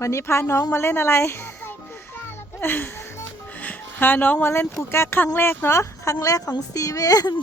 วันนี้พาน้องมาเล่นอะไร พาน้องมาเล่นพูก้าครั้งแรกเนาะ ครั้งแรกของซีเว่น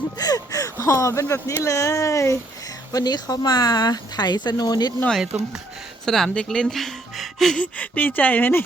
ห่อเป็นแบบนี้เลย วันนี้เขามาไถสโนนิดหน่อยตรงสนามเด็กเล่น ดีใจไหมนี่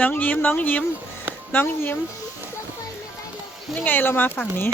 น้องยิ้มน้องยิ้ม น้องยิ้ม นี่ไงเรามาฝั่งนี้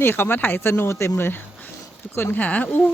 นี่เขามาถ่ายสนว์เต็มเลย ทุกคนค่ะอู้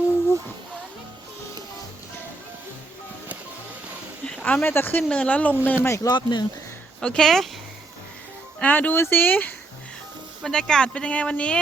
เอาแม่จะขึ้นเนินแล้วลงเนินมาอีกรอบหนึ่งโอเคอ่าดูสิบรรยากาศเป็นยังไงวันนี้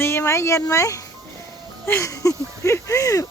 ดีไหมเย็นไหม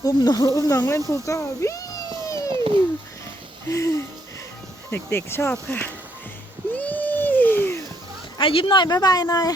อุ้มน้องอุ้มน้องเล่นพูก็วิวเด็กๆชอบค่ะวิวอะยิ้มหน่อย บ๊ายบายหน่อย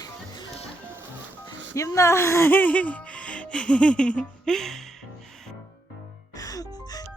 ยิ้มหน่อย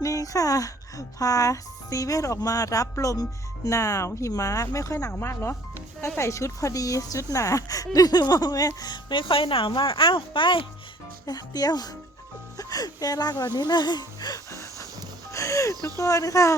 นี่ค่ะ พาซีเวนออกมารับลมหนาวหิมะไม่ค่อยหนาวมากเนาะถ้าใส่ชุดพอดีชุดหนาดูมองแม่ไม่ค่อยหนาวมากอ้าวไป เตรียมแม่ลากแบบนี้เลย ทุกคนค่ะ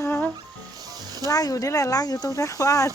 ลากอยู่นี่แหละลากอยู่ตรงหน้าบ้าน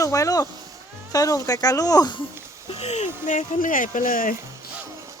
นุกไหมลูก สนุกแต่กับลูก แม่เขาเหนื่อยไปเลย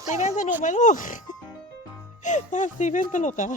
ซีเว่นสนุกไหมลูกน่าซีเว่นตลกอะ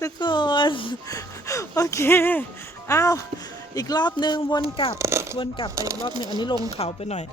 ทุกคน โอเค อ้าว อีกรอบนึงวนกลับ วนกลับไปอีกรอบนึง อันนี้ลงเขาไปหน่อย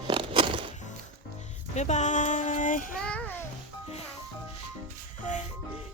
บ๊ายบาย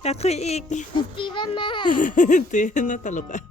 อยากคุยอีก ตีแม่แม่ตีน่าตลกอะ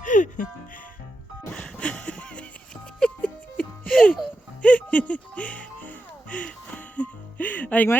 เอาอีกไหม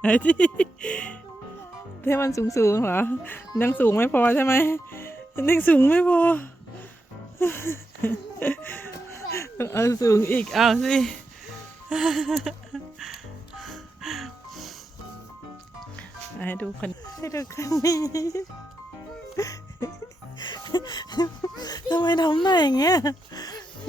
เอาที่ที่มันสูงสูงๆเหรอ ยังสูงไม่พอใช่ไหมยังสูงไม่พอ เอาสูงอีก เอาสิ ให้ดูคนให้ดูคนนี้ ทำไมทำหน่อยอย่างเงี้ย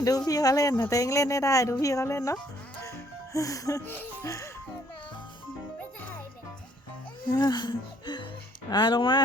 ดูพี่เขาเล่นนะตัวเองเล่นได้ได้ ดูพี่เขาเล่นเนาะอ่าลงมา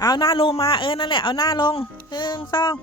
เอาหน้าลงมาเออนั่นแหละ เอาหน้าลงหนึ่งสอง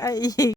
ไอ้